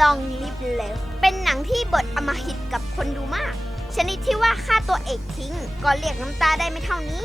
ลองลิฟเลฟเป็นหนังที่บทอมหิตกับคนดูมาก ชนิดที่ว่าฆ่าตัวเอกทิ้ง ก็เรียกน้ำตาได้ไม่เท่านี้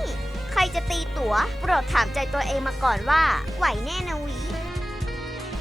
ใครจะตีตัว๋วโปรดถามใจตัวเองมาก่อนว่า ไหวแน่นะวี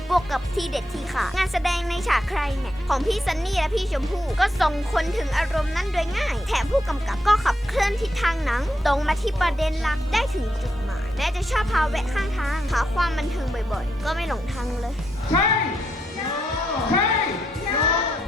บวกกับทีเด็ดทีค่ะ งานแสดงในฉากใครเนี่ยของพี่ซันนี่และพี่ชมพู่ก็ส่งคนถึงอารมณ์นั้นโดยง่าย แถมผู้กำกับก็ขับ ลื่อนทิศทางหนัง ตรงมาที่ประเด็นหลักได้ถึงจุดหมายแม้จะชอบพาแวะข้างทางหาความบันเทิงบ่อยๆ ก็ไม่หลงทางเลย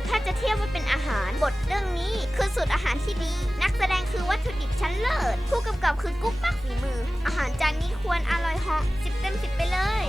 ถ้าจะเทียบว่าเป็นอาหารบทเรื่องนี้คือสูตรอาหารที่ดี นักแสดงคือวัตถุดิบชั้นเลิศ ผู้กำกับคือกุ๊กปักฝีมือ อาหารจานนี้ควรอร่อยเหาะสิบเต็มสิบไปเลย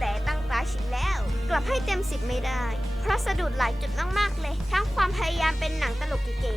แต่ตั้งตาชิมแล้ว กลับให้เต็มสิบไม่ได้ เพราะสะดุดหลายจุดมากๆเลย ทั้งความพยายามเป็นหนังตลกเก๋ๆผ่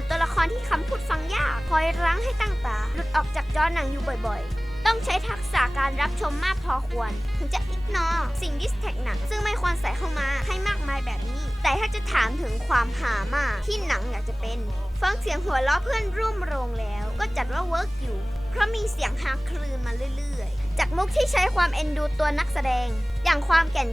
านตัวละครที่คำพูดฟังยากคอยรั้งให้ตั้งตาหลุดออกจากจอหนังอยู่บ่อยๆ ต้องใช้ทักษะการรับชมมากพอควร ถึงจะอิกนอสิ่งดิสแท็กหนัง ซึ่งไม่ควรใส่เข้ามาให้มากมายแบบนี้ แต่ถ้าจะถามถึงความหามากที่หนังอยากจะเป็น ฟังเสียงหัวเราะเพื่อนร่วมโรงแล้ว ก็จัดว่าเวิร์กอยู่ เพราะมีเสียงฮาคลืนมาเรื่อยๆ จากมุกที่ใช้ความเอ็นดูตัวนักแสดง อย่างความแก่น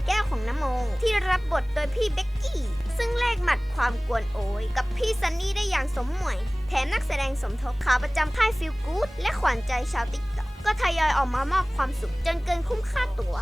แก้วของน้ำโมงที่รับบทโดยพี่เบ็กกี้ซึ่งแลกหมัดความกวนโอยกับพี่ซัน สมหมวย แถมนักแสดงสมทบขาประจำค่ายฟิลกู๊ดและขวัญใจชาวติ๊กต็อกก็ทยอยออกมามอบความสุขจนเกินคุ้มค่าตัว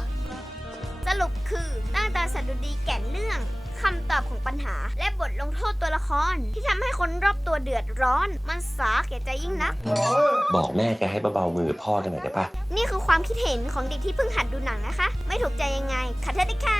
สรุปคือตั้งแต่สดุดีแก่ องคำตอบของปัญหา และบทลงโทษตัวละคร ที่ทำให้คนรอบตัวเดือดร้อน มันสาแก่ใจยิ่งนัก บอกแม่แกให้เบาๆมือพ่อกันหน่อยได้ปะนี่คือความคิดเห็นของเด็กที่เพิ่งหัดดูหนังนะคะ ไม่ถูกใจยังไงขัดเธอได้ค่ะ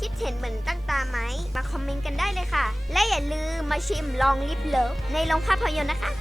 คิดเห็นเหมือนตั้งตาไหม มาคอมเมนต์กันได้เลยค่ะ และอย่าลืมมาชิมลองลิฟเลิฟในโรงภาพยนตร์นะคะ